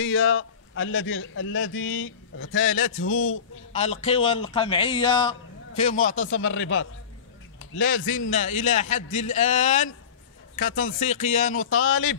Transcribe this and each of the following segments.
القضية الذي الذي اغتالته القوى القمعية في معتصم الرباط. لا زلنا إلى حد الآن كتنسيقية نطالب.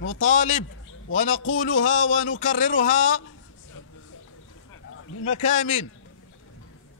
نطالب ونقولها ونكررها بمكامن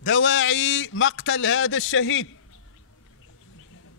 دواعي مقتل هذا الشهيد.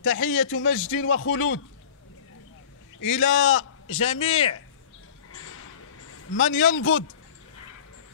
تحية مجد وخلود إلى جميع من ينبض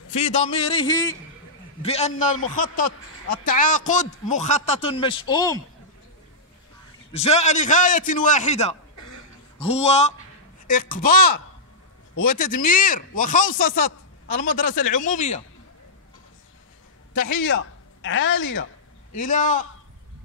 في ضميره بأن المخطط التعاقد مخطط مشؤوم. جاء لغاية واحدة هو إقبار وتدمير وخوصصة المدرسة العمومية. تحية عالية إلى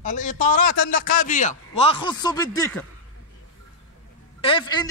الإطارات النقابية وأخص بالذكر اف ان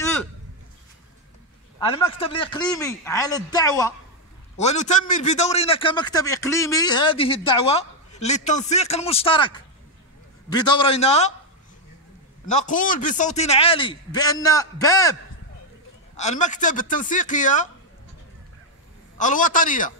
المكتب الإقليمي على الدعوة ونتمل بدورنا كمكتب إقليمي هذه الدعوة للتنسيق المشترك. بدورنا نقول بصوت عالي بأن باب المكتب التنسيقية الوطنية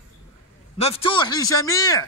مفتوح لجميع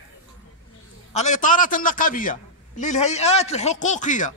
الإطارات النقابية للهيئات الحقوقية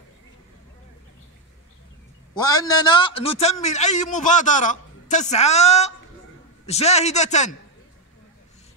وأننا نتمن أي مبادرة تسعى جاهدة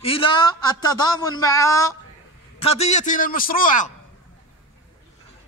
إلى التضامن مع قضيتنا المشروعة.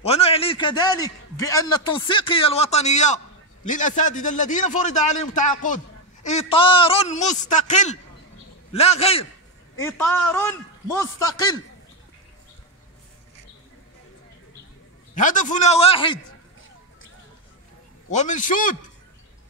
ونعلن كذلك بأن التنسيقية الوطنية. للأساتذة الذين فرض عليهم تعاقد إطار مستقل. لا غير إطار مستقل. هدفنا واحد ومنشود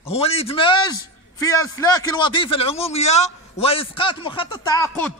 هو الإدماج في أسلاك الوظيفة العمومية وإسقاط مخطط تعاقد.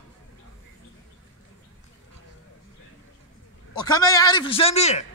وكما يعرف الجميع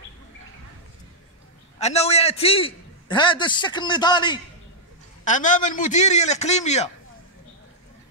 أنه يأتي هذا الشكل النضالي أمام المديرية الإقليمية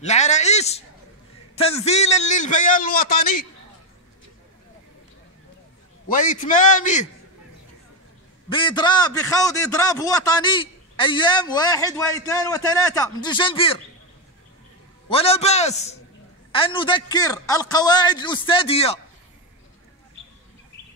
العرائش تنزيلا للبيان الوطني وإتمامه بإضراب بخوض إضراب وطني أيام واحد واثنان وثلاثة. من دجنبير ولا بأس أن نذكر القواعد الأستاذية.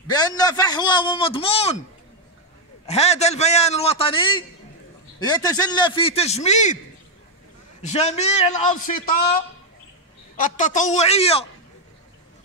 بأن فحوى ومضمون هذا البيان الوطني يتجلى في تجميد جميع الأنشطة التطوعية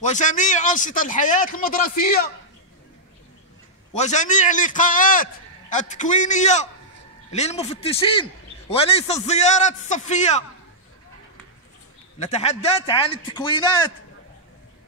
وجميع أنشطة الحياة المدرسية وجميع اللقاءات التكوينية للمفتشين وليس الزيارات الصفية. نتحدث عن التكوينات.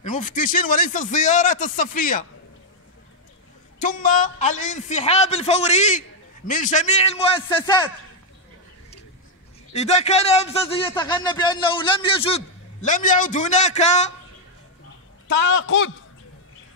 المفتشين وليس الزيارات الصفية. ثم الانسحاب الفوري من جميع المؤسسات. إذا كان أمزازي يتغنى بأنه لم يجد لم يعد هناك تعاقد.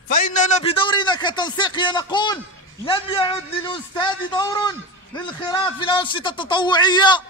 فإننا بدورنا كتنسيقية نقول لم يعد للأستاذ دور. للانخراط في الأنشطة التطوعية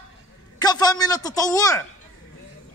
كفى من التطوع.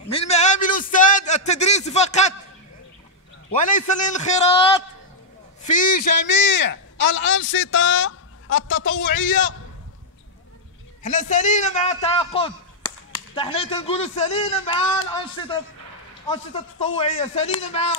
من مهام الأستاذ التدريس فقط. وليس الانخراط في جميع الأنشطة التطوعية. إحنا سالينا مع التعاقد إحنا تنقولوا سالينا مع الأنشطة الأنشطة التطوعية سالينا مع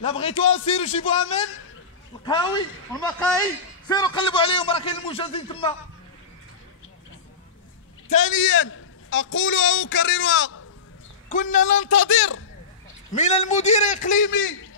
لا بغيتوها سيروا جيبوها من القهاوي والمقاهي سيروا قلبوا عليهم راه كاين المجازين تما. ثانيا أقول واكررها كنا ننتظر من المدير الاقليمي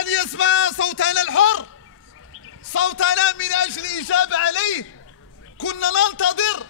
أن يسمع صوتنا الحر صوتنا من أجل الاجابه عليه كنا ننتظر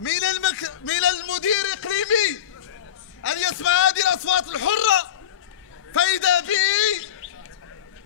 من المك... من المدير الاقليمي ان يسمع هذه الاصوات الحره فاذا به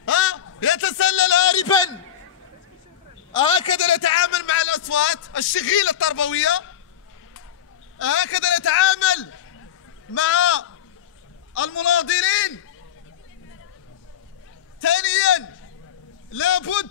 ها يتسلل هاربا هكذا نتعامل مع الاصوات الشغيلة التربوية. هكذا نتعامل مع المناظرين ثانيا لابد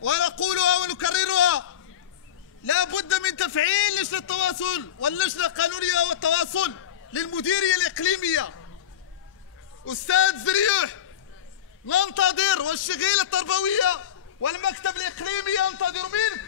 ونقولها ونكررها لابد من تفعيل لجنة التواصل واللجنة القانونية والتواصل للمديرية الإقليمية أستاذ زريوح ننتظر والشغيلة التربوية والمكتب الإقليمي ينتظر منك.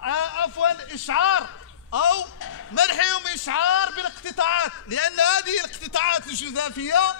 عفوا إشعار أو منحهم إشعار بالاقتطاعات لأن هذه الاقتطاعات الجزافية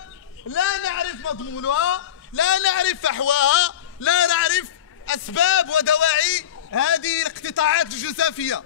لا نعرف مضمونها لا نعرف فحواها لا نعرف أسباب ودواعي هذه الاقتطاعات الجزافية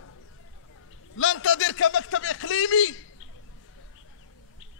ننتظر كمكتب إقليمي.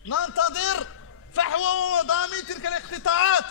ننتظر فحوى ومضامين تلك الاقتطاعات.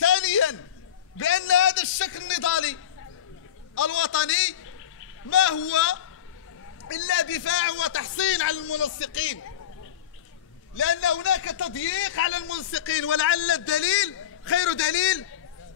ثانيا بأن هذا الشكل النضالي الوطني ما هو إلا دفاع وتحصين على المنسقين. لأن هناك تضييق على المنسقين ولعل الدليل خير دليل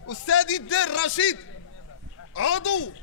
أستاذي الدار رشيد عضو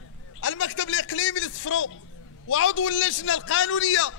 المكتب الإقليمي للصفرو وعضو اللجنة القانونية.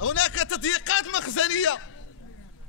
هناك تضييقات مخزنية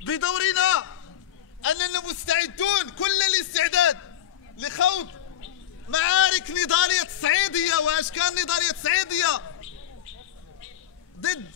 بدورنا أننا مستعدون كل الاستعداد لخوض معارك نضالية صعيدية وأشكال نضالية صعيدية ضد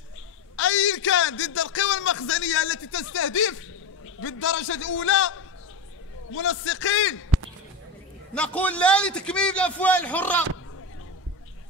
أي كان ضد القوى المخزنية التي تستهدف بالدرجة الأولى. منسقين نقول لا لتكميم الأفواه الحرة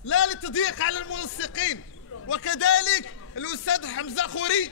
لا للتضييق على المنسقين. وكذلك الأستاذ حمزة خوري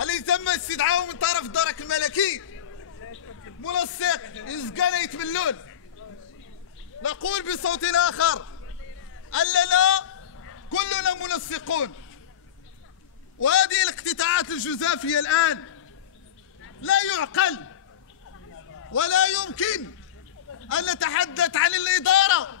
الذي تم استدعائه من طرف الدرك الملكي. منسق إزقانا يتملون. نقول بصوت آخر أننا كلنا منسقون وهذه الاقتطاعات الجزافية الآن لا يعقل ولا يمكن أن نتحدث عن الإدارة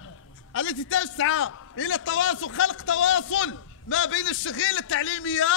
التي تسعى إلى التواصل خلق تواصل ما بين الشغيلة التعليمية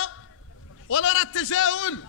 ونرى التجاهل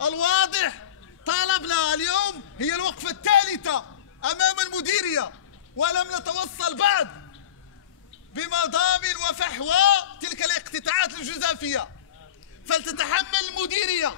الواضح طالبنا اليوم هي الوقفة الثالثة أمام المديرية ولم نتوصل بعد بمضامن وفحوى تلك الاقتطاعات الجزافية فلتتحمل المديرية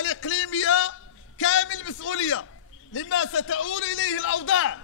الإقليمية كامل المسؤولية لما ستؤول إليه الأوضاع.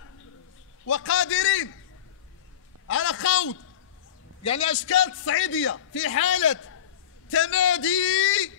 وقادرين على خوض يعني أشكال تصعيدية في حالة تمادي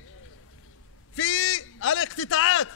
الاقتطاعات.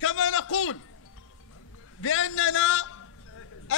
كما نقول بأننا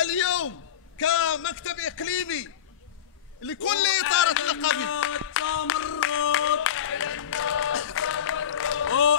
اليوم كمكتب إقليمي لكل إطارة النقابي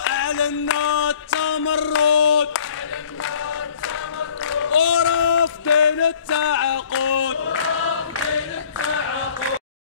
أعلنا التمرد ورافضين التعاقد.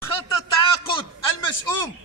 خط التعاقد المشؤوم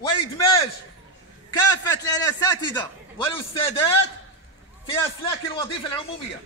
وإدماج كافة الأساتذة والأستاذات في أسلاك الوظيفة العمومية.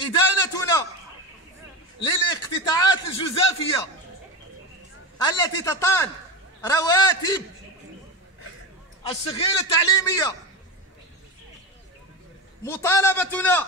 إدانتنا للاقتطاعات الجزافية التي تطال رواتب الشغيلة التعليمية. مطالبتنا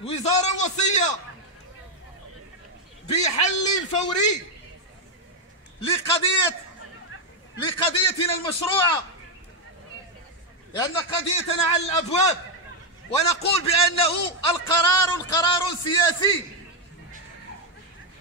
الوزارة الوصية بحل فوري لقضية لقضيتنا المشروعة. لأن قضيتنا على الأبواب. ونقول بأنه القرار القرار سياسي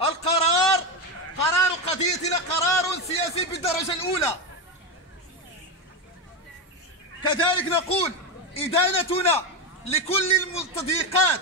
القرار قرار قضيتنا قرار سياسي بالدرجة الأولى. كذلك نقول إدانتنا لكل التضييقات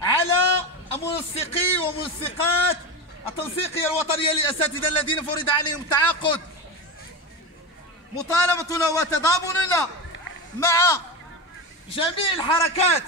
على منسقي ومنسقات التنسيقية الوطنية للأساتذة الذين فرض عليهم التعاقد مطالبتنا وتضامننا مع جميع الحركات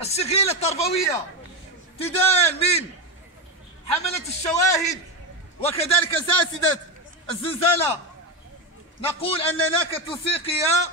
الشغيلة التربوية ابتداء من حملة الشواهد وكذلك أساتذة الزنزانة نقول أننا كتنسيقية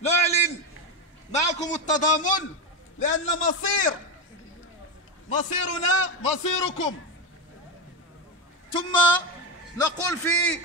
نعلن معكم التضامن لأن مصير مصيرنا مصيركم. ثم نقول في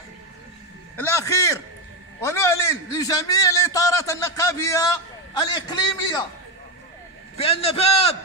الأخير ونعلن لجميع الإطارات النقابية الإقليمية بأن باب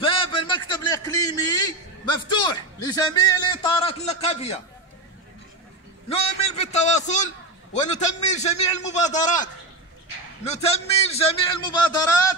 باب المكتب الإقليمي مفتوح لجميع الإطارات النقابية. نؤمن بالتواصل ونتمم جميع المبادرات. نتمم جميع المبادرات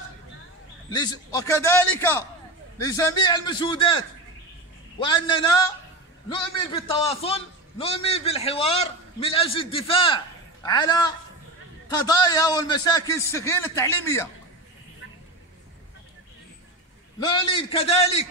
وكذلك لجميع المجهودات وأننا نؤمن بالتواصل نؤمن بالحوار من أجل الدفاع على قضايا والمشاكل الشغيلة التعليمية. نعلن كذلك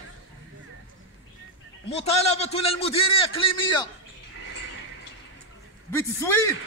مطالبتنا المديرية الإقليمية بتسويد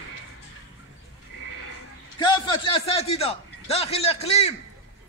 كافة الأساتذة داخل الإقليم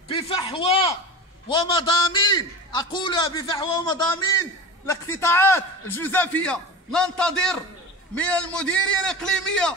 بفحوى ومضامين أقولها بفحوى ومضامين الاقتطاعات الجزافية ننتظر من المديرية الإقليمية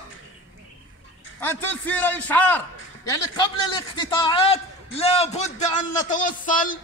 أن تسفر إشعار. يعني قبل الاقتطاعات لابد أن نتوصل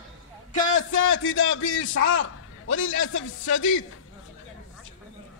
كأساتذة بإشعار. وللأسف الشديد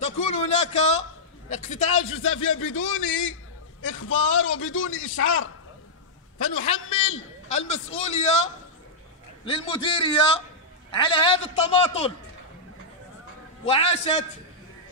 تكون هناك اقتطاعات جزافية بدون إخبار وبدون إشعار. فنحمل المسؤولية للمديرية على هذا التماطل. وعاشت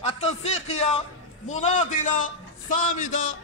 التنسيقية مناضلة صامدة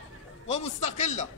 ومستقلة.